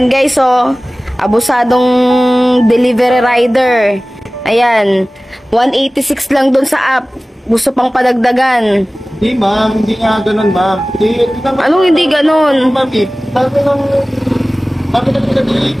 Ayan guys, so, abusadong delivery rider. Ayan, 186 lang dun sa app. Gusto pang padagdagan. Hindi, ma'am. Hindi nga ganun, ma'am. Hindi, hindi naman. Anong hindi ganon? Ma'am, eh. Sabi ng... Sabi na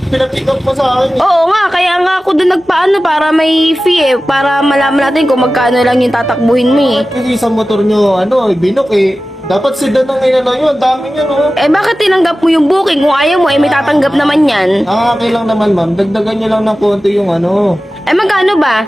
pinapick up mo sa akin. eh. Oo nga, kaya nga ako dun nagpaano para may fee eh. Para malaman natin kung magkano lang yung tatakbuhin mo eh. Kasi sa motor nyo, ano, eh, binok eh. Dapat sedan ang inano yun. Dami nyo, no? Eh bakit tinanggap mo yung booking? Kung ayaw mo, eh may tatanggap naman yan. Ang akin lang naman, ma'am. Dagdagan nyo lang ng konti yung ano. Eh magkano ba?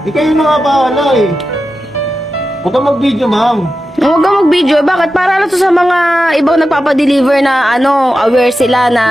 Di kayo na nga bahala eh. Huwag kang mag-video, ma'am. Huwag kang mag-video. Bakit? Para lang to sa mga ibang nagpapadeliver na ano, aware sila na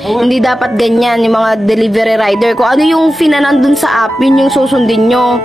hindi dapat ganyan yung mga delivery rider. Kung ano yung fee na nandun sa app, yun yung susundin nyo.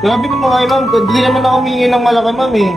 Grabe naman kayo, ma'am. Hindi naman ako humingi ng malaki, ma'am eh.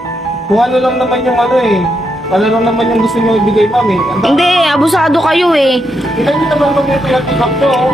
Kung ano lang naman yung ano eh. Ano lang naman yung gusto nyo ibigay, ma'am eh. Ang Hindi, abusado kayo eh. Ilan nyo naman mag yung pinapick up nyo, oh.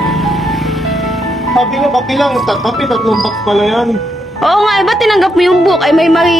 Sabi nga, kapi lang. Tat- Kapi, tatlong box pala yan. Oo nga, eh, ba't tinanggap mo yung book? Ay, may may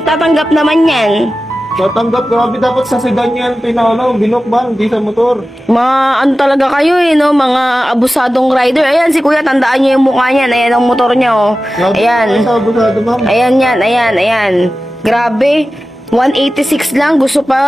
tatanggap naman yan. Tatanggap, grabe dapat sa sedan yan, pinano, binok ba, hindi sa motor. Mga ano talaga kayo eh, no? Mga abusadong rider. Ayan, si kuya, tandaan niyo yung mukha niyan. Ayan ang motor niya, oh. Grabe Ayan. sa abusado, ma'am. Ayan yan, ayan, ayan. Grabe. 186 lang. Gusto pa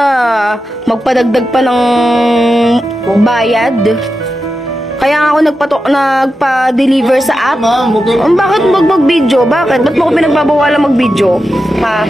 magpadagdag pa ng bayad. Kaya ako nagpato, nagpa-deliver sa app. Um, bakit mag mag-video? Bakit? Ba't mo ko pinagbabawalan mag-video? Ha?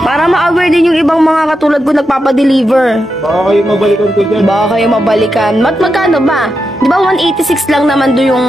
Para ma-aware din yung ibang mga katulad ko nagpapa-deliver. Baka kayo mabalikan ko dyan. Baka kayo mabalikan. Mat magkano ba? Di ba 186 lang naman do yung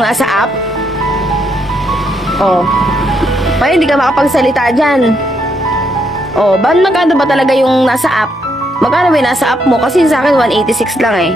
nasa app? Oh. Ay, hindi ka makapagsalita dyan. Oh, ba magkano ba talaga yung nasa app? Magkano ba yung nasa app mo? Kasi sa akin 186 lang eh.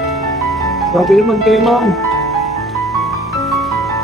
Naman kayo, ma'am.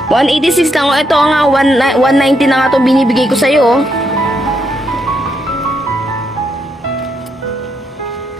186 lang. Ito nga, 1, 190 na nga itong binibigay ko sa'yo. oh.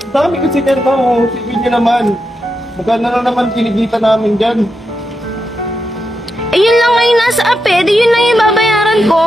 Ang dami kasi dyan, ma'am. oh. Sige nyo naman. Magkano na naman kinigita namin dyan. Eh, yun lang yung nasa app eh. Di yun lang yung babayaran ko.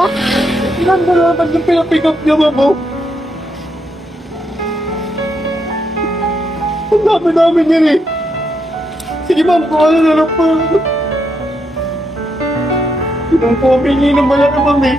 Ilan na naman yung pinapick up nyo, ma'am, oh. Ang dami namin yan eh. Sige, ma'am, kung ano na lang po. Kung po humingi ng malaki, ma'am, eh.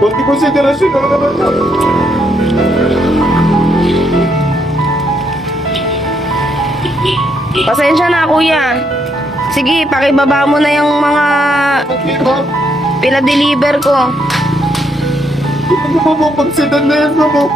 Kunti konsiderasyon lang naman, ma'am. Pasensya na, kuya. Sige, pakibaba mo na yung mga Okay, ma'am. pinadeliver ko. Hindi mo po pagsidan na yan, ma'am, oh.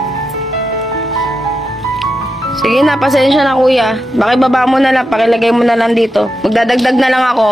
Sige na, pasensya na kuya. Pakibaba mo na lang, pakilagay mo na lang dito. Magdadagdag na lang ako.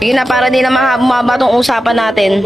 Sige na, para di na mahaba tong usapan natin.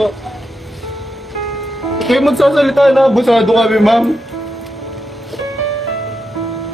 Kayo magsasalita na, abusado kami, ma'am.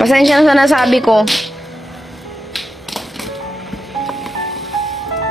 Pasensya na sa nasabi ko.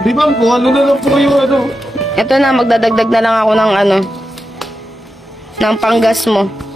Di ma'am, kung ano na lang po yung ano. Ito na, magdadagdag na lang ako ng ano, ng panggas mo.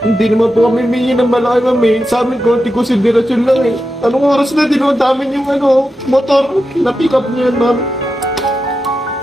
Hindi naman po kami humingi ng malaki, ma'am, eh. Sa amin, konti konsiderasyon lang, eh. Anong oras na din namin yung ano, motor na pick up niyo yan, ma'am?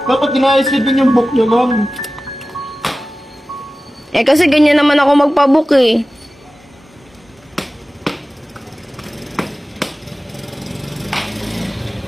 Dapat inayos niyo din yung book niyo, ma'am. Eh kasi ganyan naman ako magpabook eh.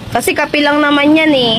Kasi kapi lang naman yan eh.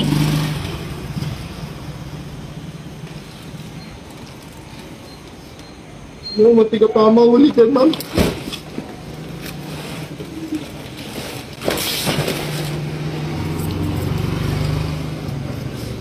Ano, mati ka pa mahuli dyan, ma'am.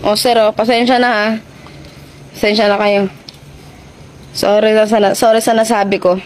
O sir, oh, pasensya na ha. Pasensya na kayo. Sorry sa, sana, sorry sa nasabi ko.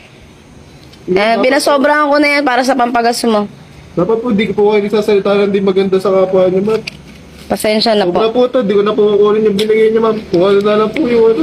Eh, binasobrahan ko na yan para sa pampagas mo. Dapat po, di ko po kayo nagsasalita ng di maganda sa kapwa niyo, ma'am. Pasensya na Sobra po. po to, di ko na po kukunin yung binigay niyo, ma'am. Kung ano na lang po yung ano.